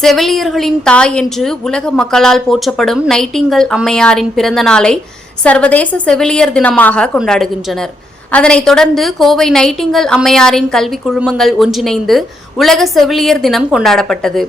செவிலியர்களின் தாய் என்று உலக மக்களால் போற்றப்படும் நைட்டிங்கல் அம்மையாரின் பிறந்த நாளை சர்வதேச செவிலியர் தினமாக கொண்டாடுகின்றனர். அதனைத் தொடர்ந்து கோவை நைட்டிங்கல் அம்மையாரின் கல்வி குழுமங்கள் ஒன்றிணைந்து உலக செவிலியர் தினம் கொண்டாடப்பட்டது.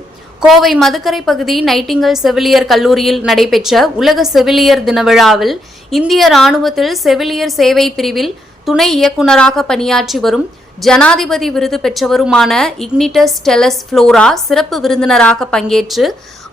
கோவை மதுக்கரை பகுதி நைட்டிங்கல் செவிலியர் கல்லூரியில் நடைபெற்ற உலக செவிலியர் தின விழாவில் இந்திய ராணுவத்தில் செவிலியர் சேவை பிரிவில் துணை இயக்குநராக பணியாற்றி வரும் ஜனாதிபதி விருது பெற்றவருமான இக்னிட்டஸ் டெலஸ் ஃப்ளோரா சிறப்பு விருந்தினராக பங்கேற்று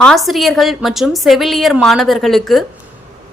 ஆசிரியர்கள் மற்றும் செவிலியர் மாணவர்களுக்கு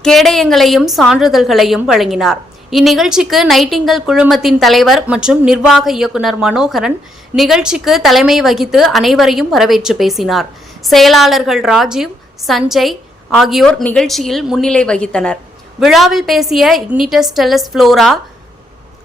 கேடயங்களையும் சான்றிதழ்களையும் வழங்கினார். இந்நிகழ்ச்சிக்கு நைட்டிங்கல் குழுமத்தின் தலைவர் மற்றும் நிர்வாக இயக்குனர் மனோகரன் நிகழ்ச்சிக்கு தலைமை வகித்து அனைவரையும் வரவேற்று பேசினார். செயலாளர்கள் ராஜீவ் சஞ்சய் ஆகியோர் நிகழ்ச்சியில் முன்னிலை வகித்தனர். விழாவில் பேசிய இக்னிட்டஸ் டெலஸ் ஃப்ளோரா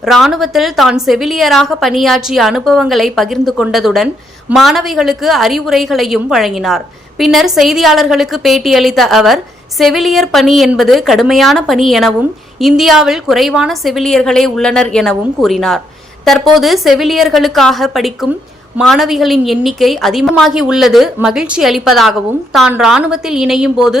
ராணுவத்தில் தான் செவிலியராக பணியாற்றிய அனுபவங்களை பகிர்ந்து கொண்டதுடன் மாணவிகளுக்கு அறிவுரைகளையும் வழங்கினார். பின்னர் செய்தியாளர்களுக்கு பேட்டியளித்த அவர் செவிலியர் பணி என்பது கடுமையான பணி எனவும் இந்தியாவில் குறைவான செவிலியர்களே உள்ளனர் எனவும் கூறினார். தற்போது செவிலியர்களுக்காக படிக்கும் மாணவிகளின் எண்ணிக்கை அதிகமாகி உள்ளது. மகிழ்ச்சி அளிப்பதாகவும் தான் ராணுவத்தில் இணையும் போது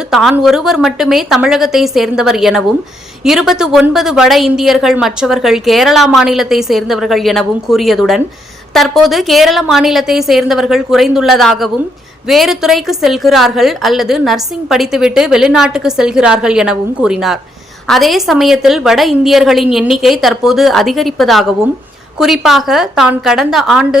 தான் ஒருவர் மட்டுமே தமிழகத்தை சேர்ந்தவர் எனவும் இருபத்து ஒன்பது வட இந்தியர்கள் மற்றவர்கள் கேரளா மாநிலத்தை சேர்ந்தவர்கள் எனவும் கூறியதுடன் தற்போது கேரள மாநிலத்தை சேர்ந்தவர்கள் குறைந்துள்ளதாகவும் வேறு துறைக்கு செல்கிறார்கள் அல்லது நர்சிங் படித்துவிட்டு வெளிநாட்டுக்கு செல்கிறார்கள் எனவும் கூறினார். அதே சமயத்தில் வட இந்தியர்களின் எண்ணிக்கை தற்போது அதிகரிப்பதாகவும் குறிப்பாக தான் கடந்த ஆண்டு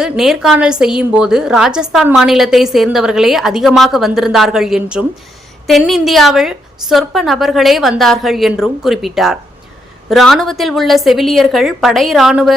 நேர்காணல் செய்யும் போது ராஜஸ்தான் மாநிலத்தை சேர்ந்தவர்களே அதிகமாக வந்திருந்தார்கள் என்றும் தென்னிந்தியாவில் சொற்ப நபர்களே வந்தார்கள் என்றும் குறிப்பிட்டார். இராணுவத்தில் உள்ள செவிலியர்கள் படை இராணுவ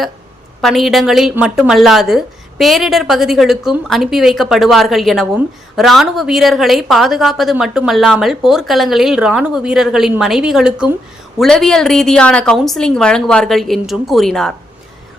பணியிடங்களில் மட்டுமல்லாது பேரிடர் பகுதிகளுக்கும் அனுப்பி வைக்கப்படுவார்கள் எனவும் இராணுவ வீரர்களை பாதுகாப்பது மட்டுமல்லாமல் போர்க்களங்களில் இராணுவ வீரர்களின் மனைவிகளுக்கும் உளவியல் ரீதியான கவுன்சிலிங் வழங்குவார்கள் என்றும் கூறினார்.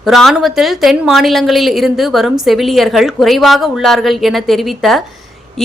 இராணுவத்தில் தென் மாநிலங்களில் இருந்து வரும் செவிலியர்கள் குறைவாக உள்ளார்கள் என தெரிவித்த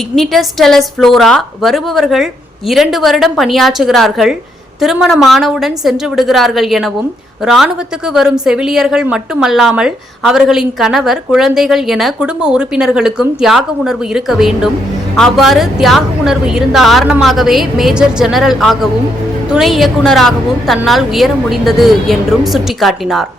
இக்னிட்டஸ் டெலஸ் ஃப்ளோரா வருபவர்கள் இரண்டு வருடம் பணியாற்றுகிறார்கள் திருமணமானவுடன் சென்று விடுகிறார்கள் எனவும் இராணுவத்துக்கு வரும் செவிலியர்கள் மட்டுமல்லாமல் அவர்களின் கணவர் குழந்தைகள் என குடும்ப உறுப்பினர்களுக்கும் தியாக உணர்வு இருக்க வேண்டும். அவ்வாறு தியாக உணர்வு இருந்த காரணமாகவே மேஜர் ஜெனரல் ஆகவும் துணை இயக்குநராகவும் தன்னால் உயர முடிந்தது என்றும் சுட்டிக்காட்டினார்.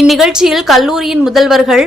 இந்நிகழ்ச்சியில் கல்லூரியின் முதல்வர்கள்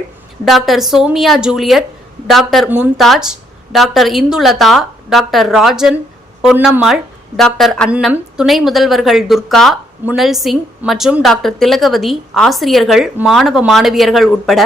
doctor Soumya Juliet doctor Mumtaz doctor Indhulatha doctor Rajan Ponnammal doctor Annam துணை முதல்வர்கள் துர்கா முனல் சிங் மற்றும் டாக்டர் திலகவதி ஆசிரியர்கள் மாணவ மாணவியர்கள் உட்பட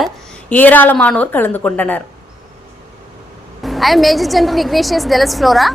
ஏராளமானோர் கலந்து கொண்டனர் I am Major General Ignatius Delas Flora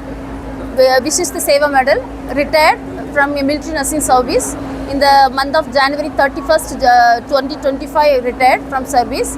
wishes the Seva medal retired from a military nursing service இந்த month of January thirty first twenty twenty five retired from service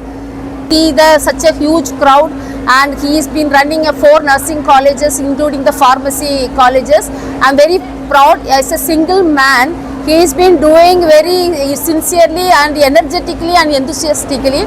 See the such a huge crowd and he has been running a four nursing colleges including the pharmacy colleges. I'm very proud as a single man. He has been doing very sincerely and energetically and enthusiastically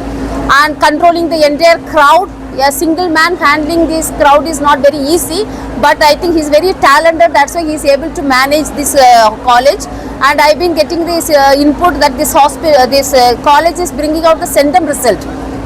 and controlling the entire crowd. A single man handling this crowd is not very easy, but I think he's very talented. That's why he's able to manage this uh, college. And I've been getting this uh, input that this hospital, this uh, college is bringing out the centum result.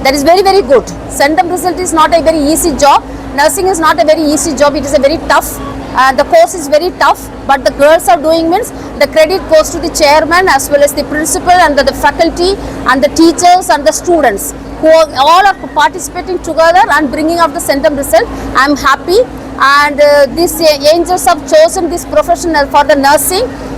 That is very very good. Centum result is not a very easy job. Nursing is not a very easy job. It is a very tough. Uh, the course is very tough, but the girls are doing means the credit goes to the chairman as well as the principal and the, the faculty and the teachers and the students who are, all are participating together and bringing up the centum result. I am happy and uh, these uh, angels have chosen this profession for the nursing.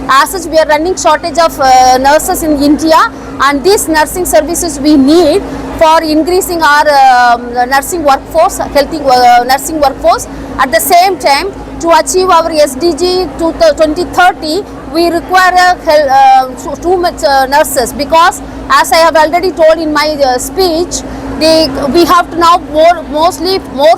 As such, we are running shortage of uh, nurses in India and these nursing services we need for increasing our um, nursing workforce, healthy uh, nursing workforce. At the same time, to achieve our SDG to the 2030, we require uh, uh, too- too much uh, nurses because, as I have already told in my uh, speech, we have to now more mostly more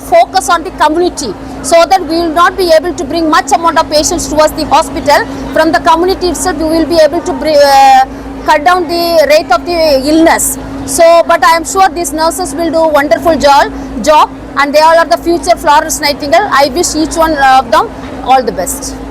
focus on the community so that we will not be able to bring much amount of patients towards the hospital. From the community itself, we will be able to bring, uh, cut down the rate of the illness. So, but I am sure these nurses will do wonderful job, job and they all are the future Florence Nightingale. I wish each one of them all the best.